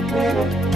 Música